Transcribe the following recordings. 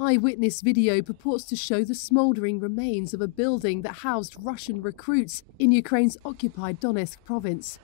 Eyewitness video purports to show the smouldering remains of a building that housed Russian recruits in Ukraine's occupied Donetsk province.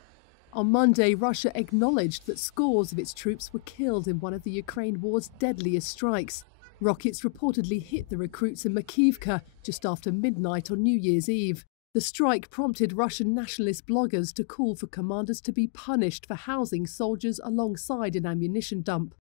On Monday, Russia acknowledged that scores of its troops were killed in one of the Ukraine war's deadliest strikes. Rockets reportedly hit the recruits in Makiivka just after midnight on New Year's Eve. The strike prompted Russian nationalist bloggers to call for commanders to be punished for housing soldiers alongside an ammunition dump.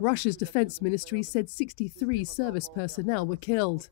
Russia's defense ministry said 63 service personnel were killed.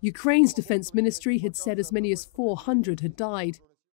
Ukraine's defense ministry had said as many as 400 had died.